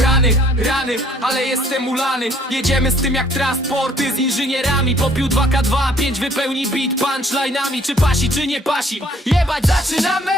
Rany, rany, ale jestem ulany Jedziemy z tym jak transporty z inżynierami Popił 2K2, 5 wypełni beat punchline'ami Czy pasi, czy nie pasi? Jebać, zaczynamy!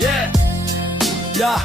Yeah. Ja,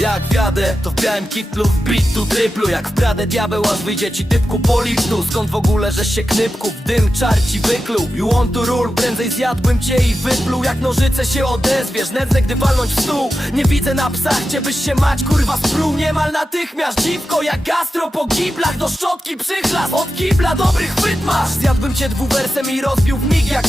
jak wiadę, to w białym kitlu w bitu tryplu Jak w diabeł, aż wyjdzie ci typku po liptu Skąd w ogóle, żeś się knypku w dym czarci wykluł? You want to rule, prędzej zjadłbym cię i wypluł. Jak nożyce się odezwiesz, nędzę gdy walnąć w stół. Nie widzę na psach, cię byś się mać, kurwa sprół. Niemal natychmiast, dziwko jak gastro po giblach Do szczotki przychlas, od kibla dobry chwyt masz. Zjadłbym cię dwuwersem i rozbił w mig jak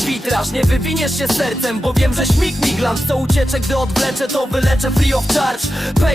witraż. Nie wywiniesz się sercem, bo wiem, że śmig miglant Co uciecze, gdy odwleczę, to wyleczę free of charge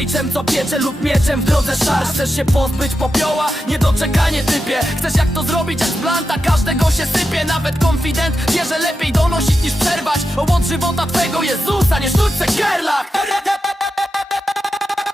Pejczem co piecze lub mieczem w drodze szarż Chcesz się pozbyć popioła? Niedoczekanie typie. Chcesz jak to zrobić? Jak z blanta? Każdego się sypie. Nawet konfident wie, że lepiej donosić niż przerwać. Owoc żywota twego Jezusa, nie sztućce kerlach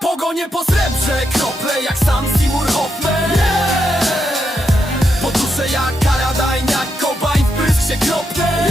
Pogonie po srebrze, krople jak sam Seymour Hoffman. Poduszę jak Karadine, jak Cobain, w pysk się kropnę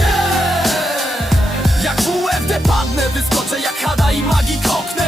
Jak WFD padnę, wyskoczę jak Hada i magii koknę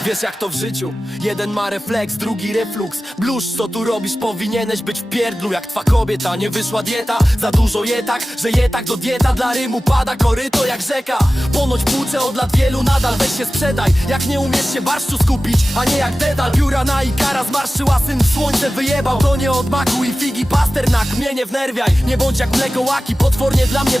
Wiesz jak to w życiu? Jeden ma refleks, drugi reflux. Blusz, co tu robisz? Powinieneś być w pierdlu. Jak twa kobieta, nie wyszła dieta. Za dużo je tak, że je tak do dieta Dla rymu pada koryto jak rzeka. Ponoć płuczę od lat wielu nadal Weź się sprzedaj, jak nie umiesz się barszczu skupić A nie jak dedal, pióra na ikara Zmarszyła syn słońce wyjebał. To nie od maku i figi pasternak Mnie nie wnerwiaj, nie bądź jak mleko łaki Potwornie dla mnie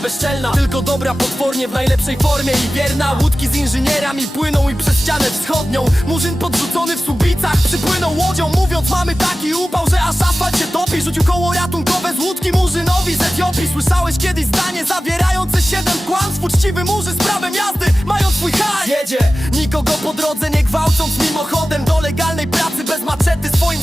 bezczelna. Tylko dobra potwornie w najlepszej formie i wierna. Łódki z inżynierami płyną i przez ścianę wschodnią Murzyn podrzucony w subicach Przypłynął łodzią mówiąc mamy taki upał Że aż asfalt się topi. Rzucił koło ratunkowe z łódki Murzynowi z Etiopii. Słyszałeś kiedyś zdanie zawierające siedem kłamstw? Uczciwy murzy z prawem jazdy mają swój haj Jedzie, nikogo po drodze nie gwałcąc mimochodem Do legalnej pracy bez maczety swoim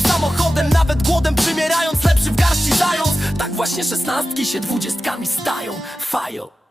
samochodem Nawet głodem przymierając lepszy w garści zając. Tak właśnie szesnastki się dwudziestkami stają. Fajo.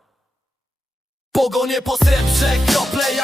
Pogonie po srebrze, krople jak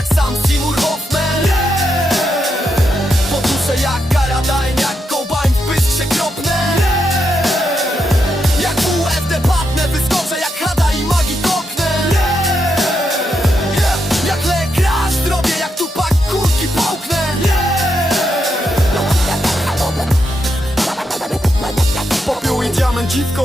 Dziwko.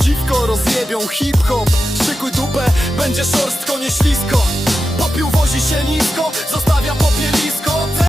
Dziwko rozjebią hip-hop. Szykuj dupę, będzie szorstko, nie ślisko. Popiół wozi się nisko, zostawia po